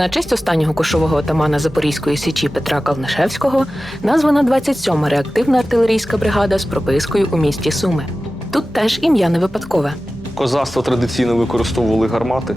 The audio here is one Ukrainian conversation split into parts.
На честь останнього кошового отамана Запорізької січі Петра Калнишевського названа 27-ма реактивна артилерійська бригада з пропискою у місті Суми. Тут теж ім'я не випадкове. Козацтво традиційно використовували гармати,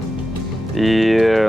і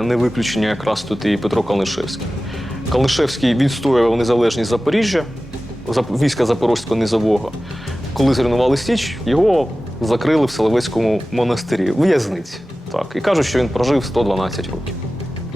не виключення якраз тут і Петро Калнишевський. Калнишевський відстоював незалежність Запоріжжя, Зап- війська Запорозького низового. Коли зруйнували Січ, його закрили в Соловецькому монастирі, в'язниці. Так. І кажуть, що він прожив 112 років.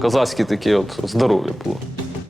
Козацьке таке от здоров'я було.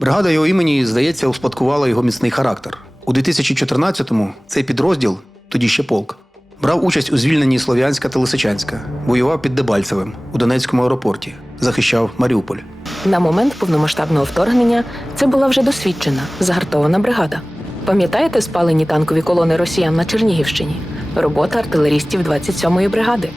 Бригада його імені, здається, успадкувала його міцний характер. У 2014-му цей підрозділ, тоді ще полк, брав участь у звільненні Слов'янська та Лисичанська, воював під Дебальцевим у Донецькому аеропорті, захищав Маріуполь. На момент повномасштабного вторгнення це була вже досвідчена, загартована бригада. Пам'ятаєте спалені танкові колони росіян на Чернігівщині? Робота артилерістів 27-ї бригади.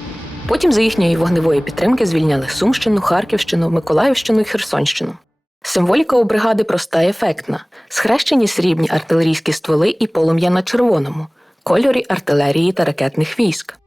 Потім за їхньої вогневої підтримки звільняли Сумщину, Харківщину, Миколаївщину і Херсонщину. Символіка у бригади проста і ефектна: схрещені срібні артилерійські стволи і полум'я на червоному, кольорі артилерії та ракетних військ.